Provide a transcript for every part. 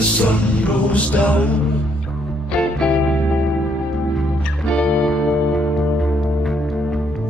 the sun goes down.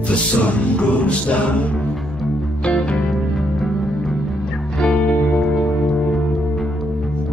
The sun goes down.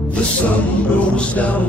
The sun goes down.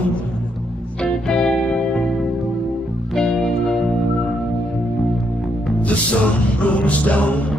The sun goes down.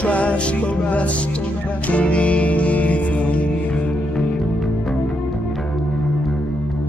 Tries her best to leave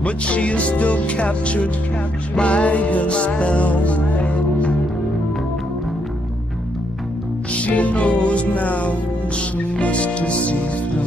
but she is still captured by his spell. She knows now she must deceive.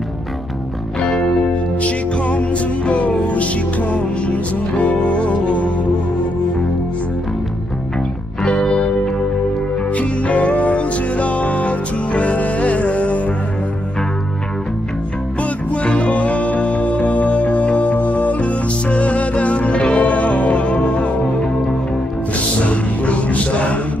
Down.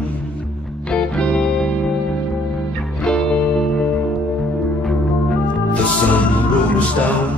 The sun goes down.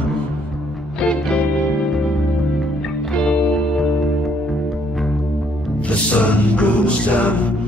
The sun goes down.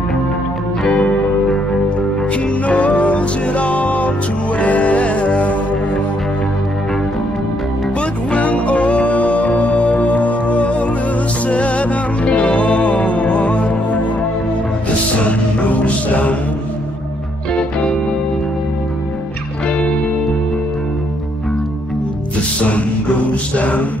The sun goes down.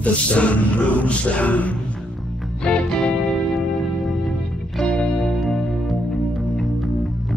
The sun goes down.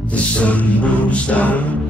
The sun goes down.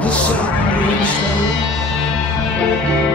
The sun goes down.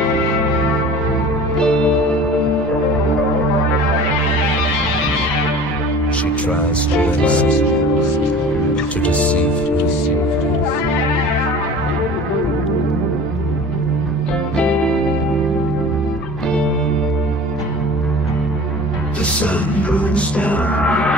Goes down.